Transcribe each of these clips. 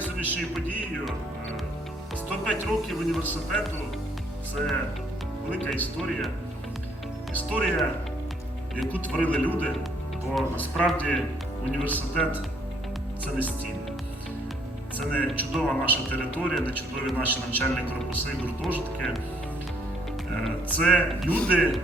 сьогоднішньою подією. Е, 105 років університету це велика історія. Історія, яку творили люди, бо насправді університет це не стіни. Це не чудова наша територія, не чудові наші навчальні корпуси, гуртожитки. Е, Це люди,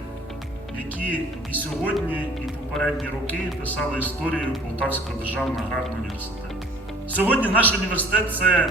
які і сьогодні, і попередні роки писали історію Полтавського державного аграрного університету. Сьогодні наш університет це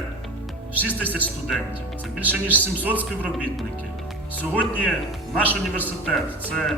6 тисяч студентів, це більше ніж 700 співробітників. Сьогодні наш університет це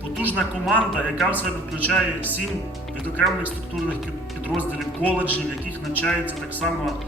потужна команда, яка в себе включає сім відокремлених структурних підрозділів коледжів, яких навчається так само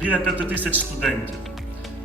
біля 5 тисяч студентів.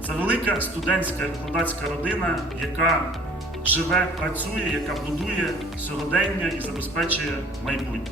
Це велика студентська викладацька родина, яка живе, працює, яка будує сьогодення і забезпечує майбутнє.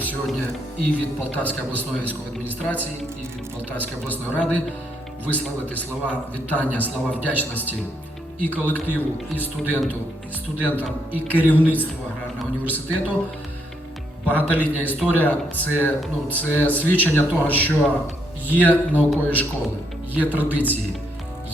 Хочу сьогодні і від Полтавської обласної військової адміністрації, і від Полтавської обласної ради висловити слова вітання, слова вдячності і колективу, і студенту, і студентам, і керівництву аграрного університету. Багатолітня історія це, ну, це свідчення того, що є наукові школи, є традиції,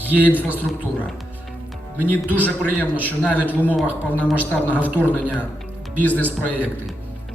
є інфраструктура. Мені дуже приємно, що навіть в умовах повномасштабного вторгнення бізнес-проєкти,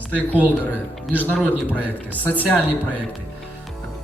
стейкхолдери, міжнародні проєкти, соціальні проєкти,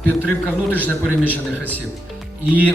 підтримка внутрішньо переміщених осіб і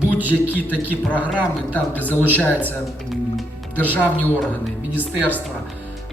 будь-які такі програми, там, де залучаються державні органи, міністерства,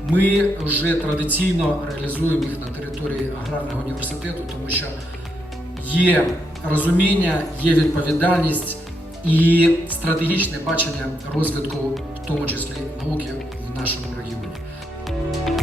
ми вже традиційно реалізуємо їх на території аграрного університету, тому що є розуміння, є відповідальність і стратегічне бачення розвитку, в тому числі науки в нашому регіоні. –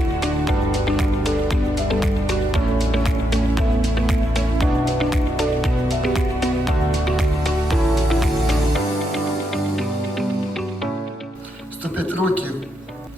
років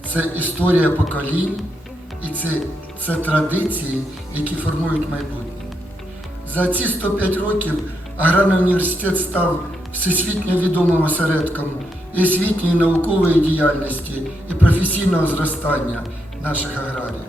це історія поколінь і це, це традиції, які формують майбутнє. За ці 105 років аграрний університет став всесвітньо відомим осередком і освітньої наукової діяльності і професійного зростання наших аграріїв.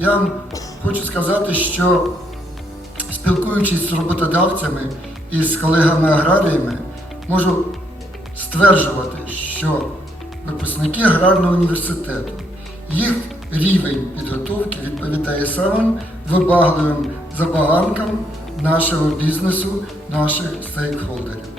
Я вам хочу сказати, що спілкуючись з роботодавцями і з колегами-аграріями, можу стверджувати, що випускники аграрного університету, їх рівень підготовки відповідає самим вибагливим забаганкам нашого бізнесу, наших стейкхолдерів.